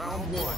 Round one.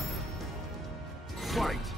Fight!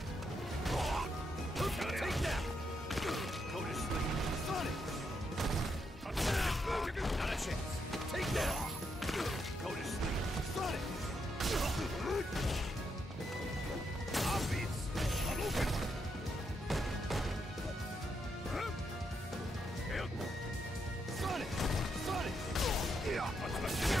Yeah,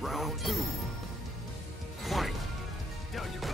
Round two. Fight! Down!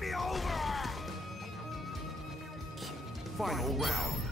Me over! Final round.